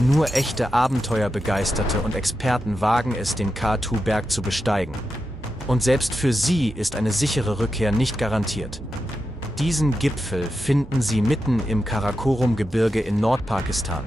Nur echte Abenteuerbegeisterte und Experten wagen es, den K2-Berg zu besteigen. Und selbst für sie ist eine sichere Rückkehr nicht garantiert. Diesen Gipfel finden Sie mitten im Karakorum-Gebirge in Nordpakistan.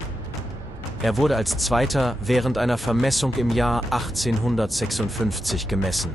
Er wurde als zweiter während einer Vermessung im Jahr 1856 gemessen.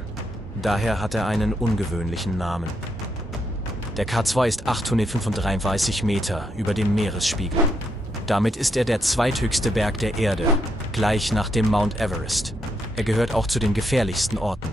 Daher hat er einen ungewöhnlichen Namen. Der K2 ist 835 Meter über dem Meeresspiegel. Damit ist er der zweithöchste Berg der Erde, gleich nach dem Mount Everest. Er gehört auch zu den gefährlichsten Orten.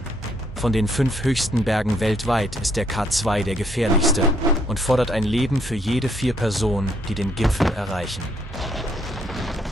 Von den fünf höchsten Bergen weltweit ist der K2 der gefährlichste und fordert ein Leben für jede vier Personen, die den Gipfel erreichen.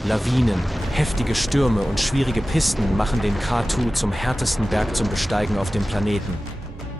Lawinen, heftige Stürme und schwierige Pisten machen den K2 zum härtesten Berg zum Besteigen auf dem Planeten.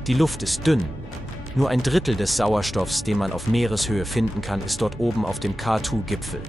Die Luft ist dünn. Nur ein Drittel des Sauerstoffs, den man auf Meereshöhe finden kann, ist dort oben auf dem K2-Gipfel.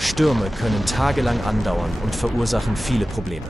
Stürme können tagelang andauern und verursachen viele Probleme.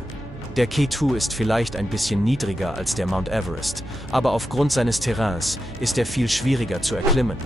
Der K2 ist vielleicht ein bisschen niedriger als der Mount Everest, aber aufgrund seines Terrains ist er viel schwieriger zu erklimmen.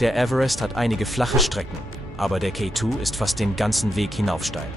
Der Everest hat einige flache Strecken, aber der K2 ist fast den ganzen Weg hinaufsteil.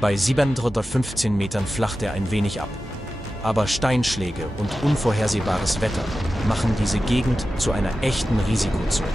Bei 715 Metern flacht er ein wenig ab. Aber Steinschläge und unvorhersehbares Wetter machen diese Gegend zu einer echten Risikozone.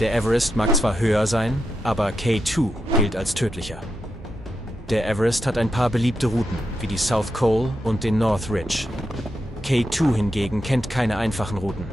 Der Everest mag zwar höher sein, aber K2 gilt als tödlicher. Der Everest hat ein paar beliebte Routen, wie die South Cole und den North Ridge. K2 hingegen kennt keine einfachen Routen.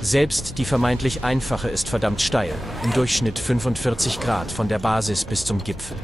Selbst die vermeintlich einfache ist verdammt steil, im Durchschnitt 45 Grad von der Basis bis zum Gipfel.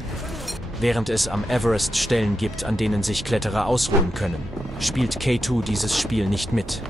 Während es am Everest Stellen gibt, an denen sich Kletterer ausruhen können, spielt K2 dieses Spiel nicht mit.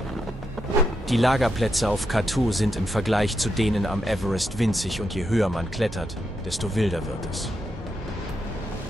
Die Lagerplätze auf K2 sind im Vergleich zu denen am Everest winzig und je höher man klettert, desto wilder wird es.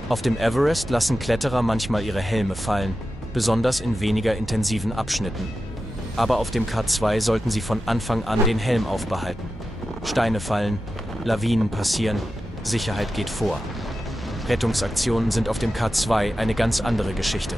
Auf dem Everest lassen Kletterer manchmal ihre Helme fallen, besonders in weniger intensiven Abschnitten. Aber auf dem K2 sollten sie von Anfang an den Helm aufbehalten. Steine fallen, Lawinen passieren, Sicherheit geht vor. Rettungsaktionen sind auf dem K2 eine ganz andere Geschichte.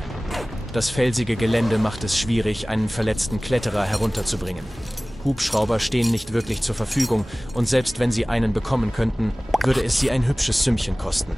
Das felsige Gelände macht es schwierig, einen verletzten Kletterer herunterzubringen. Hubschrauber stehen nicht wirklich zur Verfügung und selbst wenn sie einen bekommen könnten, würde es sie ein hübsches Sümmchen kosten.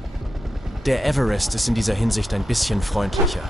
Der Everest ist in dieser Hinsicht ein bisschen freundlicher.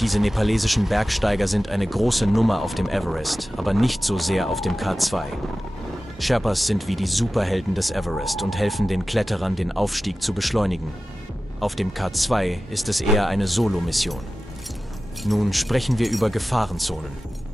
Diese nepalesischen Bergsteiger sind eine große Nummer auf dem Everest, aber nicht so sehr auf dem K2. Sherpas sind wie die Superhelden des Everest und helfen den Kletterern, den Aufstieg zu beschleunigen. Auf dem K2 ist es eher eine Solo-Mission. Nun sprechen wir über Gefahrenzonen.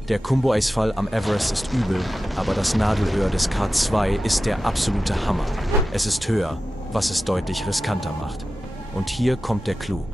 Der Kumbo-Eisfall am Everest ist übel, aber das Nadelöhr des K2 ist der absolute Hammer. Es ist höher, was es deutlich riskanter macht. Und hier kommt der Clou.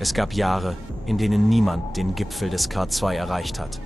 Es gab Jahre, in denen niemand den Gipfel des K2 erreicht hat.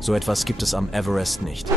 So etwas gibt es am Everest nicht.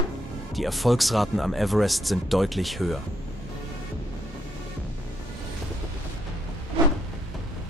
Die Erfolgsraten am Everest sind deutlich höher.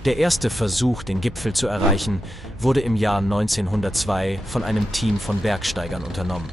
Der erste Versuch, den Gipfel zu erreichen, wurde im Jahr 1902 von einem Team von Bergsteigern unternommen.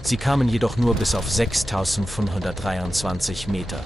Sie kamen jedoch nur bis auf 6523 Meter.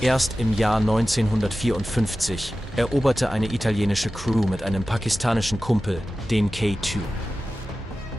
Erst im Jahr 1954 eroberte eine italienische Crew mit einem pakistanischen Kumpel den K2.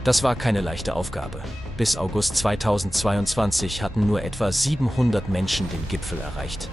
Das war keine leichte Aufgabe. Bis August 2022 hatten nur etwa 700 Menschen den Gipfel erreicht.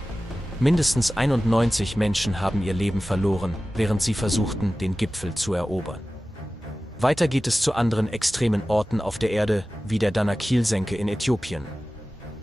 Mindestens 91 Menschen haben ihr Leben verloren, während sie versuchten, den Gipfel zu erobern. Weiter geht es zu anderen extremen Orten auf der Erde, wie der Danakil-Senke in Äthiopien.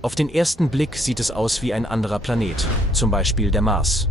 Auf den ersten Blick sieht es aus wie ein anderer Planet, zum Beispiel der Mars.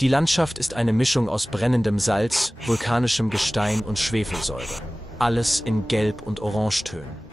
Die Landschaft ist eine Mischung aus brennendem Salz, vulkanischem Gestein und Schwefelsäure. Alles in Gelb- und Orangetönen.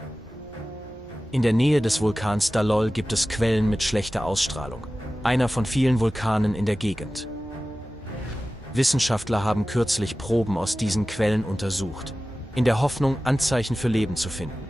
In der Nähe des Vulkans Dalol gibt es Quellen mit schlechter Ausstrahlung, einer von vielen Vulkanen in der Gegend. Wissenschaftler haben kürzlich Proben aus diesen Quellen untersucht, in der Hoffnung, Anzeichen für Leben zu finden.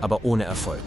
Aber ohne Erfolg.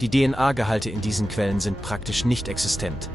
Die DNA-Gehalte in diesen Quellen sind praktisch nicht existent.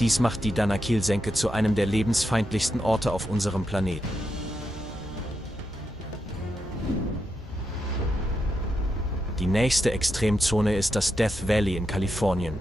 Dies macht die Danakil-Senke zu einem der lebensfeindlichsten Orte auf unserem Planeten. Die nächste Extremzone ist das Death Valley in Kalifornien.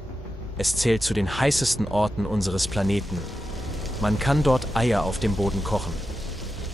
Es zählt zu den heißesten Orten unseres Planeten. Man kann dort Eier auf dem Boden kochen.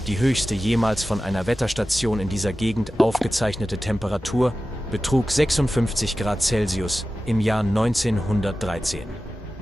Die höchste jemals von einer Wetterstation in dieser Gegend aufgezeichnete Temperatur betrug 56 Grad Celsius im Jahr 1913.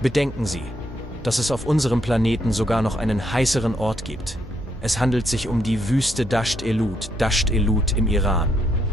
Bedenken Sie, dass es auf unserem Planeten sogar noch einen heißeren Ort gibt. Es handelt sich um die Wüste Dasht Elut, Dasht Elut im Iran.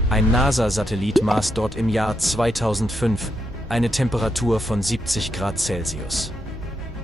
Ein NASA-Satellit maß dort im Jahr 2005 eine Temperatur von 70 Grad Celsius.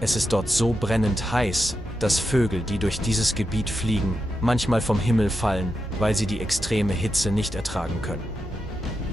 Es ist dort so brennend heiß, dass Vögel, die durch dieses Gebiet fliegen, manchmal vom Himmel fallen, weil sie die extreme Hitze nicht ertragen können.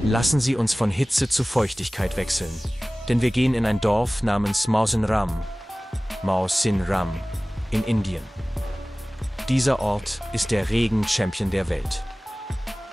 Lassen Sie uns von Hitze zu Feuchtigkeit wechseln, denn wir gehen in ein Dorf namens Mausinram, Mausinram, in Indien. Dieser Ort ist der Regen-Champion der Welt.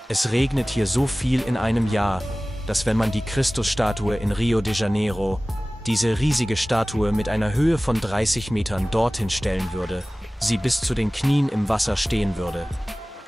Es regnet hier so viel in einem Jahr, dass wenn man die Christusstatue in Rio de Janeiro, diese riesige Statue mit einer Höhe von 30 Metern dorthin stellen würde, sie bis zu den Knien im Wasser stehen würde.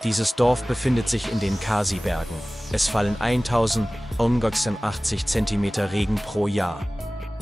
Dieses Dorf befindet sich in den Kasi-Bergen. Es fallen 1080 Zentimeter Regen pro Jahr.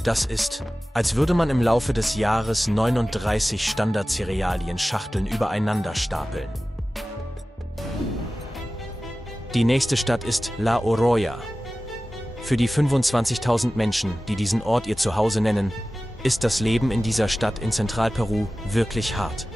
Das ist, als würde man im Laufe des Jahres 39 Standard-Cerealien-Schachteln übereinander stapeln. Die nächste Stadt ist La Oroya. Für die 25.000 Menschen, die diesen Ort ihr Zuhause nennen, ist das Leben in dieser Stadt in Zentralperu wirklich hart.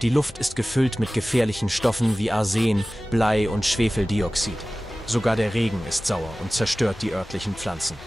Die Luft ist gefüllt mit gefährlichen Stoffen wie Arsen, Blei und Schwefeldioxid. Sogar der Regen ist sauer und zerstört die örtlichen Pflanzen.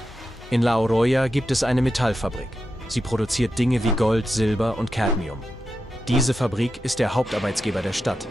In La Oroya gibt es eine Metallfabrik. Sie produziert Dinge wie Gold, Silber und Cadmium. Diese Fabrik ist der Hauptarbeitsgeber der Stadt.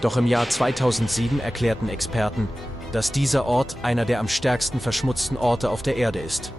Doch im Jahr 2007 erklärten Experten, dass dieser Ort einer der am stärksten verschmutzten Orte auf der Erde ist.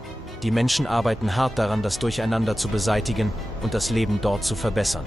Die Menschen arbeiten hart daran, das Durcheinander zu beseitigen und das Leben dort zu verbessern.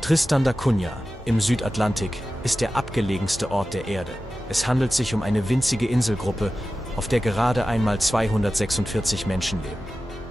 Tristan da Cunha im Südatlantik ist der abgelegenste Ort der Erde. Es handelt sich um eine winzige Inselgruppe, auf der gerade einmal 246 Menschen leben.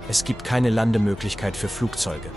Es gibt keine Landemöglichkeit für Flugzeuge.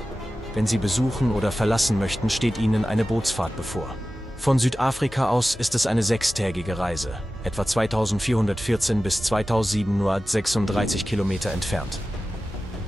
Wenn Sie besuchen oder verlassen möchten, steht Ihnen eine Bootsfahrt bevor. Von Südafrika aus ist es eine sechstägige Reise, etwa 2414 bis 2736 Kilometer entfernt.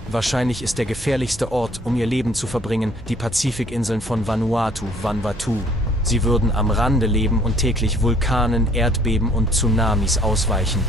Wahrscheinlich ist der gefährlichste Ort, um ihr Leben zu verbringen, die Pazifikinseln von Vanuatu, Vanuatu, Sie würden am Rande leben und täglich Vulkanen, Erdbeben und Tsunamis ausweichen.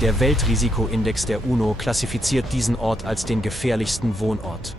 Der Weltrisikoindex der UNO klassifiziert diesen Ort als den gefährlichsten Wohnort.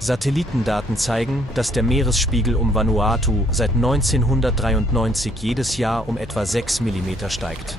Satellitendaten zeigen, dass der Meeresspiegel um Vanuatu seit 1993 jedes Jahr um etwa 6 mm steigt.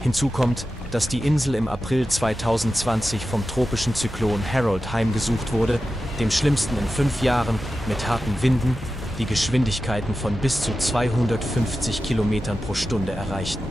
Hinzu kommt, dass die Insel im April 2020 vom tropischen Zyklon Harold heimgesucht wurde, dem schlimmsten in fünf Jahren, mit harten Winden, die Geschwindigkeiten von bis zu 250 Kilometern pro Stunde erreichten.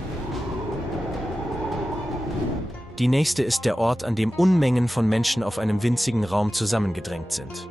Die nächste ist der Ort, an dem Unmengen von Menschen auf einem winzigen Raum zusammengedrängt sind.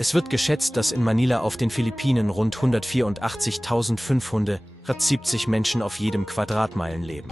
Es wird geschätzt, dass in Manila auf den Philippinen rund 184.500 70 Menschen auf jedem Quadratmeilen leben.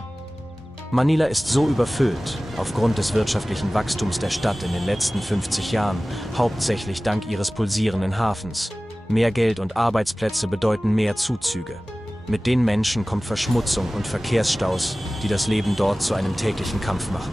Manila ist so überfüllt, aufgrund des wirtschaftlichen Wachstums der Stadt in den letzten 50 Jahren, hauptsächlich dank ihres pulsierenden Hafens, Mehr Geld und Arbeitsplätze bedeuten mehr Zuzüge. Mit den Menschen kommt Verschmutzung und Verkehrsstaus, die das Leben dort zu einem täglichen Kampf machen.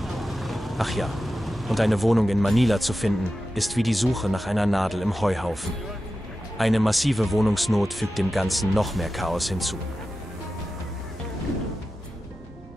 Ach ja, und eine Wohnung in Manila zu finden, ist wie die Suche nach einer Nadel im Heuhaufen. Eine massive Wohnungsnot fügt dem Ganzen noch mehr Chaos hinzu.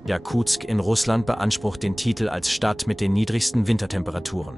Jakutsk in Russland beansprucht den Titel als Stadt mit den niedrigsten Wintertemperaturen.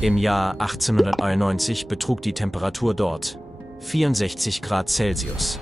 Im Jahr 1891 betrug die Temperatur dort 64 Grad Celsius.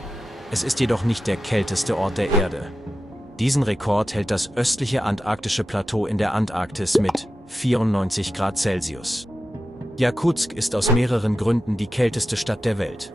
Es ist jedoch nicht der kälteste Ort der Erde. Diesen Rekord hält das östliche antarktische Plateau in der Antarktis mit 94 Grad Celsius. Jakutsk ist aus mehreren Gründen die kälteste Stadt der Welt.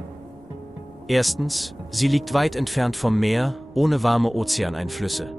Erstens, sie liegt weit entfernt vom Meer, ohne warme Ozeaneinflüsse.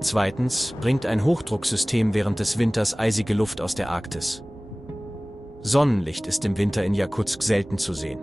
Zweitens bringt ein Hochdrucksystem während des Winters eisige Luft aus der Arktis. Sonnenlicht ist im Winter in Jakutsk selten zu sehen.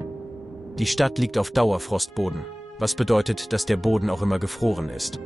Die Stadt liegt auf Dauerfrostboden, was bedeutet, dass der Boden auch immer gefroren ist.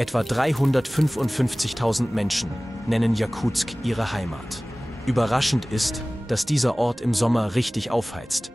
Etwa 355.000 Menschen nennen Jakutsk ihre Heimat. Überraschend ist, dass dieser Ort im Sommer richtig aufheizt.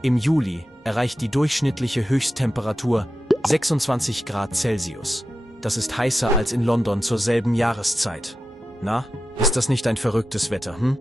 Im Juli erreicht die durchschnittliche Höchsttemperatur 26 Grad Celsius. Das ist heißer als in London zur selben Jahreszeit. Na, ist das nicht ein verrücktes Wetter, hm?